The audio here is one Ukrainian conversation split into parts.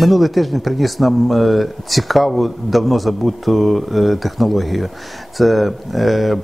Минулий тиждень приніс нам е, цікаву, давно забуту е, технологію. Це е,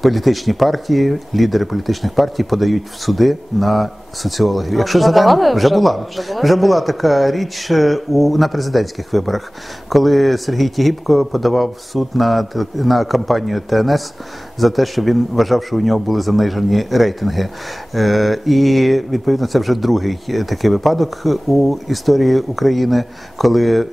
політичні партії, лідери політичних партій подають в суди на соціологів. вже задаємо- давали? вже Вже- була вже була вже була така річ е, у на президентських виборах, коли Сергій Тігіпко подавав в суд на на кампанію ТНС за те, що він вважав, що у нього були занижені рейтинги. Е, І відповідно це вже другий е, такий випадок у історії України, коли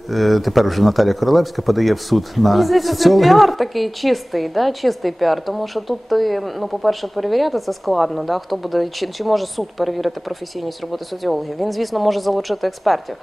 е, тепер вже Наталя Королевська подає в суд на Мені здається, це піар такий чистий, да? чистий піар. Тому що тут, ти, ну, по-перше, перевіряти це складно. Да? Хто буде, чи, чи може суд перевірити професійність роботи соціологів? Він, звісно, може залучити експертів.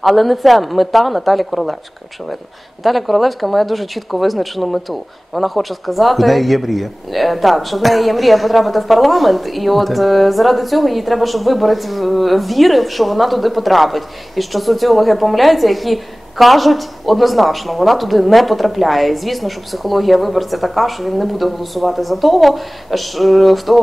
Але не це мета Наталі Королевської, очевидно. Наталя Королевська має дуже чітко визначену мету. Вона хоче сказати. У неї є мрія. Е, Так, що в неї є мрія потрапити в парламент, і от Так. е, заради цього їй треба, щоб виборець е, вірив, що вона туди потрапить, і що соціологи помиляються, які кажуть однозначно, вона туди не потрапляє. Звісно, що психологія виборця така, що він не буде голосувати за того, е, хто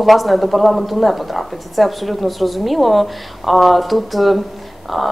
власне до парламенту не потрапить. Це абсолютно зрозуміло. А тут.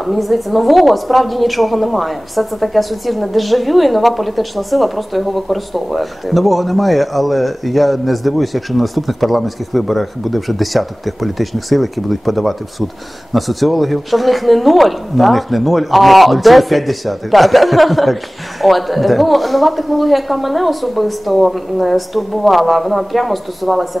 Мені здається, нового справді нічого немає. Все це таке суцільне дежавю, і нова політична сила просто його використовує активно. Нового немає, але я не здивуюся, якщо на наступних парламентських виборах буде вже десяток тих політичних сил, які будуть подавати в суд на соціологів. що в них не ноль, На них не ноль, а в них 0,5. Так. От ну нова технологія, яка мене особисто стурбувала, вона прямо стосувалася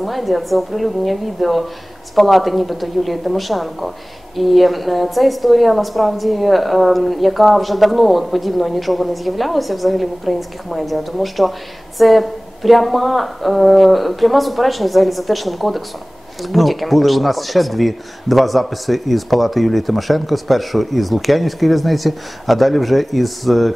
медіа. Це оприлюднення відео з палати, нібито Юлії Тимошенко. І це історія насправді, ем, яка вже давно от подібного нічого не з'являлося взагалі в українських медіа, тому що це пряма, е, пряма суперечність взагалі з етичним кодексом. З Ну, були у нас ще дві два записи із палати Юлії Тимошенко. Спершу із Лук'янівської в'язниці, а далі вже із е,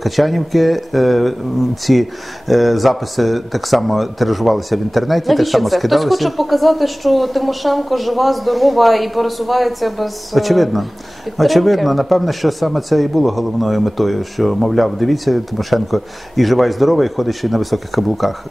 Качанівки. Е, Ці е, записи так само тиражувалися в інтернеті, так само це? Хтось скидалися. хоче показати, що Тимошенко жива, здорова і пересувається без Очевидно, підтримки? очевидно, напевне, що саме це і було головною метою. Що мовляв, дивіться, Тимошенко і жива, і здорова, і ходить ще й на високих каблуках.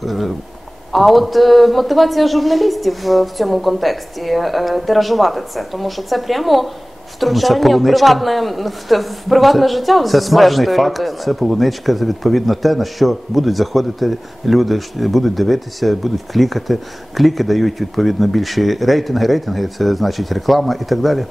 А от е, мотивація журналістів е, в цьому контексті е, тиражувати це, тому що це прямо втручання в Ну, приватне в, в приватне життя Це з смажений зрештою факт, людини. це полуничка, це відповідно те, на що будуть заходити люди, будуть дивитися, будуть клікати. Кліки дають відповідно більші рейтинги. Рейтинги це значить реклама і так далі.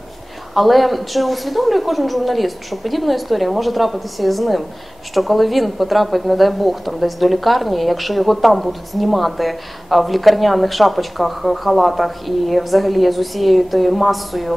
Але чи усвідомлює кожен журналіст, що подібна історія може трапитися і з ним? Що коли він потрапить, не дай Бог, там десь до лікарні, якщо його там будуть знімати в лікарняних шапочках, халатах і взагалі з усією тою масою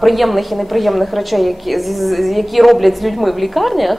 приємних і неприємних речей, які, які роблять з людьми в лікарнях,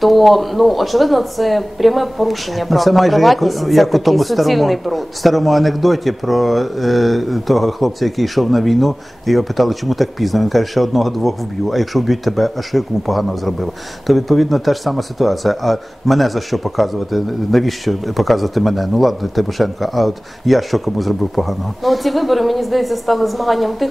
то ну очевидно це пряме порушення Ну, прав це на майже як, приватність. це як у тому старому, старому анекдоті про е, того хлопця, який йшов на війну, і його питали, чому так пізно. Він каже, ще одного-двох вб'ю. А якщо вб'ють тебе, а що я кому погано зробив? То відповідно та ж сама ситуація. А мене за що показувати? Навіщо показувати мене? Ну ладно, Тимошенко, а от я що кому зробив поганого? Ну, ці вибори, мені здається, стали змаганням тих,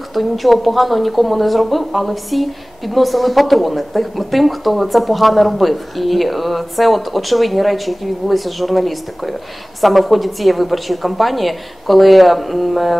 хто нічого поганого нікому не зробив, але всі підносили патрони тим, хто це погано робив. І е, це от очевидні речі, які відбулися з журналістикою саме в ході цієї виборчої кампанії, коли е,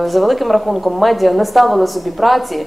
за великим рахунком медіа не ставили собі праці.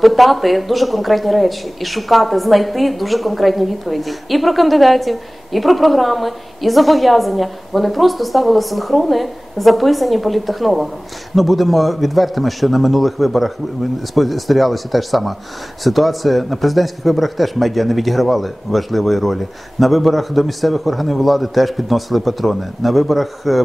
Питати дуже конкретні речі і шукати, знайти дуже конкретні відповіді і про кандидатів, і про програми, і зобов'язання. Вони просто ставили синхрони, записані політтехнологами. Ну будемо відвертими, що на минулих виборах спостерігалася теж сама ситуація. На президентських виборах теж медіа не відігравали важливої ролі. На виборах до місцевих органів влади теж підносили патрони. На виборах е,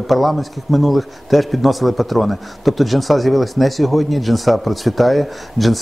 парламентських минулих теж підносили патрони. Тобто джинса з'явилась не сьогодні. Джинса процвітає, джинса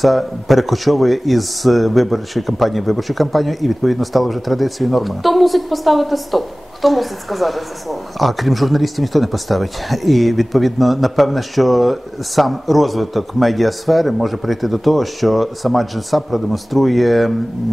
перекочовує із е, виборчої кампанії в виборчу кампанію і відповідно стала вже традицією нормою. Хто мусить поставити стоп? Хто мусить сказати це слово? А крім журналістів ніхто не поставить. І відповідно, напевне, що сам розвиток медіасфери може прийти до того, що сама джинса продемонструє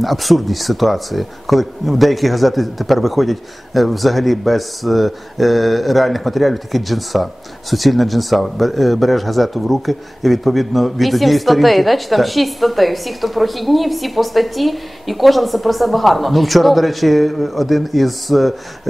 абсурдність ситуації, коли деякі газети тепер виходять е, взагалі без е, е, реальних матеріалів, такі джинса, суцільна джинса. Бер- Береш газету в руки, і відповідно від Вісім однієї статей, сторінки да? чи там Так. шість статей. Всі, хто прохідні, всі по статті, і кожен це про себе гарно. Ну вчора, до речі, один із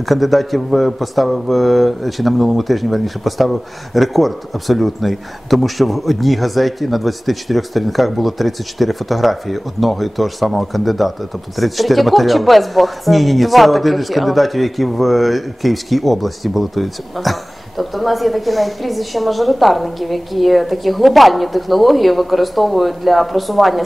кандидатів е, поставив е, чи на минулому тижні верніше поставив рекорд абсолютний, тому що в одній газеті на 24 сторінках було 34 фотографії одного і того ж самого кандидата. Тобто 34 Третьяков матеріали. чи бог Це ні, ні, ні. Це один із кандидатів, які в е, Київській області балотуються. Ага. Тобто в нас є такі навіть прізвища мажоритарників, які такі глобальні технології використовують для просування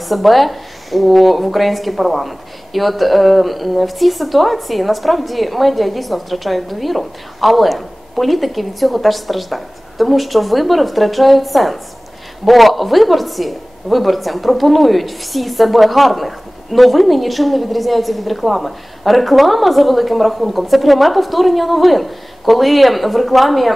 себе у, в український парламент. І от е, в цій ситуації насправді медіа дійсно втрачають довіру, але політики від цього теж страждають, тому що вибори втрачають сенс. Бо виборці виборцям пропонують всі себе гарних. Новини нічим не відрізняються від реклами. Реклама за великим рахунком це пряме повторення новин. Коли в рекламі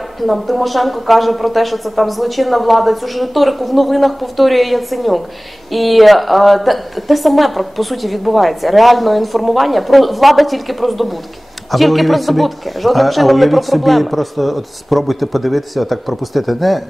нам Тимошенко каже про те, що це там злочинна влада, цю ж риторику в новинах повторює Яценюк. І е, те, те саме по суті відбувається. Реальне інформування про влада тільки про здобутки. Ви тільки про здобутки, жодним а- а не про уявіть собі, проблеми. Просто от спробуйте подивитися, отак пропустити не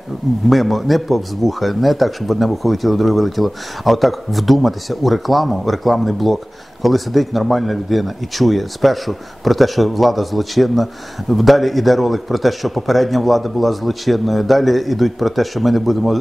мимо, не повз вуха, не так, щоб одне вухо летіло, друге вилетіло, а отак вдуматися у рекламу, у рекламний блок, коли сидить нормальна людина і чує спершу про те, що влада злочинна, далі йде ролик про те, що попередня влада була злочинною, далі йдуть про те, що ми не будемо е,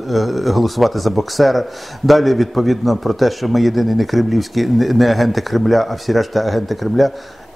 голосувати за боксера, далі відповідно про те, що ми єдиний не кремлівські, не агенти Кремля, а всі решта агенти Кремля.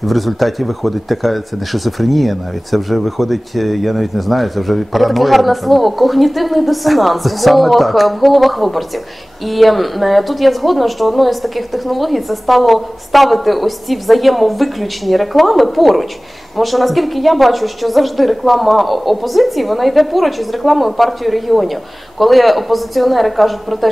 І в результаті виходить така, це не шизофренія навіть, це вже виходить, е, я навіть не знаю, це вже параноя. таке гарне напевно. слово когнітивний дисонанс в головах, в головах виборців. І е, тут я згодна, що одною з таких технологій це стало ставити ось ці взаємовиключні реклами поруч. Тому що наскільки я бачу, що завжди реклама опозиції вона йде поруч із рекламою партії регіонів, коли опозиціонери кажуть про те,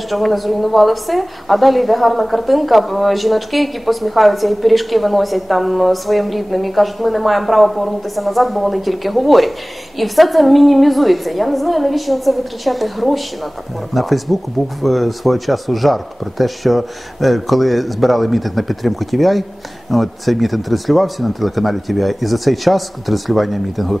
що вони зруйнували все, а далі йде гарна картинка, е, жіночки, які посміхаються і пиріжки виносять там своїм рідним і кажуть, ми не маємо права повернутися назад, бо вони тільки говорять. І все це мінімізується. Я не знаю, навіщо на це витрачати гроші на таку рекламу. На Фейсбуку був е, свого часу жарт про те, що е, коли збирали мітинг на підтримку TVI, от цей мітинг транслювався на телеканалі TVI, і за цей час транслювання мітингу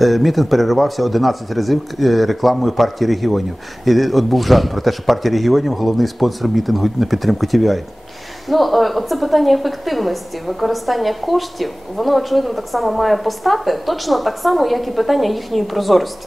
е, мітинг переривався 11 разів рекламою партії регіонів. І от був жарт про те, що партія регіонів головний спонсор мітингу на підтримку TVI. Ну, е, оце питання ефективності використання коштів, воно очевидно так само має постати, точно так само, як і питання їхньої прозорості.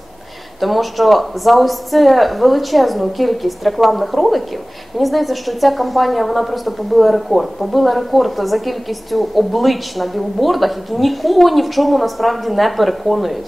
Тому що за ось це величезну кількість рекламних роликів, мені здається, що ця кампанія вона просто побила рекорд. Побила рекорд за кількістю облич на білбордах, які нікого ні в чому насправді не переконують.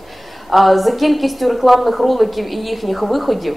За кількістю рекламних роликів і їхніх виходів,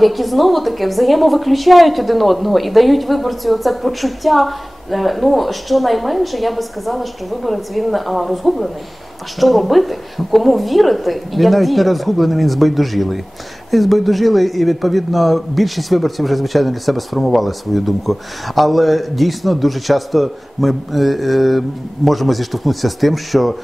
які знову таки взаємовиключають один одного і дають виборцю це почуття. е, Ну щонайменше я би сказала, що виборець він розгублений. А що робити? Кому вірити і Він як навіть не розгублений, він збайдужилий. Він збайдужилий, і відповідно більшість виборців вже звичайно для себе сформували свою думку. Але дійсно дуже часто ми е, е, можемо зіштовхнутися з тим, що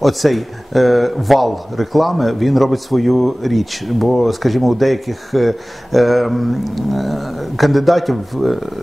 оцей е, вал реклами він робить свою річ. Бо, скажімо, у деяких кандидатів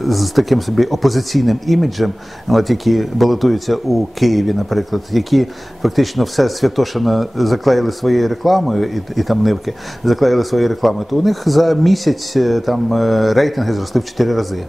з таким собі опозиційним іміджем, от які балотуються у Києві, наприклад, які фактично все Святошина заклеїли своєю рекламою, і, і там нивки заклеїли своєю рекламою, то у них за місяць е, там е, рейтинги зросли в 4 рази.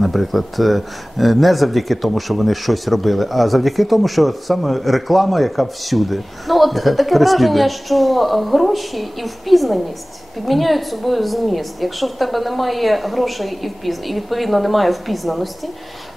Наприклад, Е, не завдяки тому, що вони щось робили, а завдяки тому, що саме реклама, яка всюди. Ну от яка таке переслідує. враження, що гроші і впізнаність підміняють собою зміст. Якщо в тебе немає грошей і впізн... і відповідно немає впізнаності,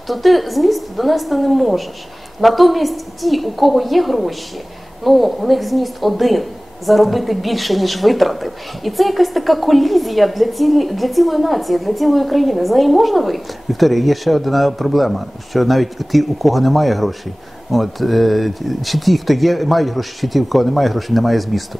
то ти зміст донести не можеш. Натомість ті, у кого є гроші, ну в них зміст один. Заробити більше ніж витратив, і це якась така колізія для цілі для цілої нації, для цілої країни. З неї можна вийти. Вікторія, є ще одна проблема, що навіть ті, у кого немає грошей, от, е, чи ті, хто є, мають гроші, чи ті, у кого немає грошей, немає змісту.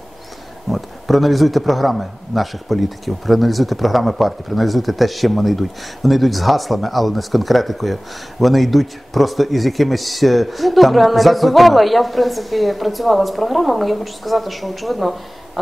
От. Проаналізуйте програми наших політиків, проаналізуйте програми партій, проаналізуйте те, з чим вони йдуть. Вони йдуть з гаслами, але не з конкретикою. Вони йдуть просто із якимись е, там добре аналізувала. закликами. Я в принципі працювала з програмами. Я хочу сказати, що очевидно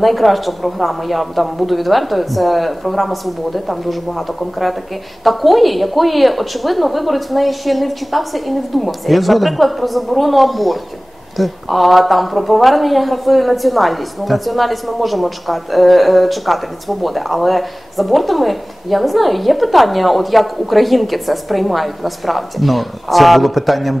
найкраща програма, я там буду відвертою. Це програма свободи. Там дуже багато конкретики, такої, якої очевидно виборець в неї ще не вчитався і не вдумався. Як, наприклад, про заборону абортів. Так. А там про повернення графи національність. Ну Так. національність ми можемо чекати, е, е, чекати від свободи, але з абортами я не знаю. Є питання, от як українки це сприймають насправді. Ну, це А, було питанням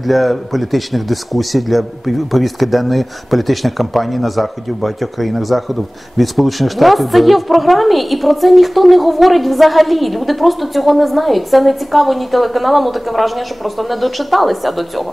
для політичних дискусій, для повістки денної політичних кампаній на заході в багатьох країнах заходу від сполучених У нас штатів це до є в програмі, і про це ніхто не говорить взагалі. Люди просто цього не знають. Це не цікаво ні телеканалам, ну таке враження, що просто не дочиталися до цього.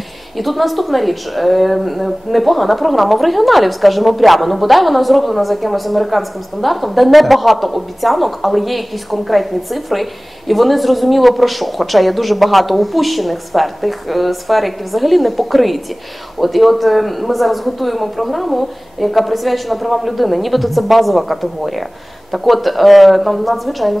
І тут наступна річ е, непогана програма в регіоналів, скажімо прямо. Ну бодай вона зроблена за якимось американським стандартом, де небагато обіцянок, але є якісь конкретні цифри, і вони зрозуміло про що. Хоча є дуже багато упущених сфер, тих е, сфер, які взагалі не покриті. От і от е, ми зараз готуємо програму, яка присвячена правам людини, нібито це базова категорія. Так от е, нам надзвичайно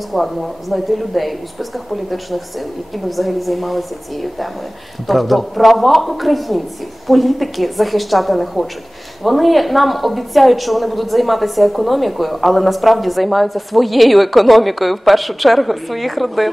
складно знайти людей у списках політичних сил, які би взагалі займалися цією темою. Тобто права українців політики захищати не хочуть. Вони нам обіцяють, що вони будуть займатися економікою, але насправді займаються своєю економікою в першу чергу своїх родин.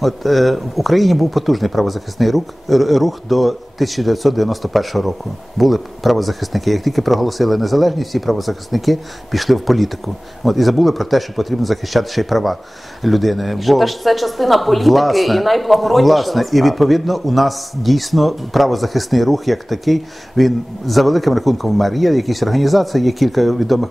От е, в Україні був потужний правозахисний рух, рух до 1991 року. Були правозахисники. Як тільки проголосили незалежність, всі правозахисники пішли в політику. От і забули про те, що потрібно захищати ще й права людини. Що теж це частина політики і найблагородніша власне, і відповідно у нас дійсно правозахисний рух як такий. Він за великим рахунком вмер. Є якісь організації, є кілька відомих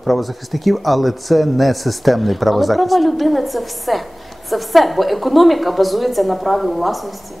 правозахисників, але це не системний Але права людини це все. Це все, бо економіка базується на праві власності.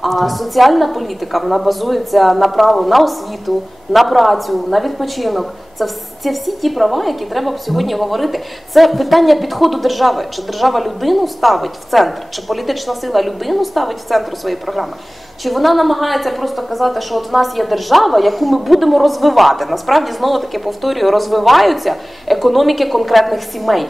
А соціальна політика вона базується на право на освіту, на працю, на відпочинок. Це, це всі ті права, які треба б сьогодні говорити. Це питання підходу держави. Чи держава людину ставить в центр, чи політична сила людину ставить в центр своєї програми, чи вона намагається просто казати, що от в нас є держава, яку ми будемо розвивати. Насправді знову таки повторюю, розвиваються економіки конкретних сімей,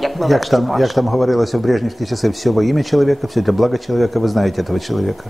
як ми Як там, бачимо. як там говорилося в брежнівські часи, все во ім'я чоловіка, все для блага чоловіка, ви знаєте цього чоловіка.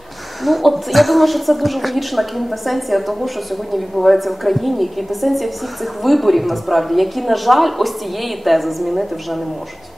Ну от я думаю, що це дуже логічна квінтесенція того, що сьогодні відбувається в країні, квінтесенція всіх цих виборів, насправді, які, на жаль, ось цієї тези змінити вже не можуть.